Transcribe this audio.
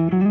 Mm-hmm.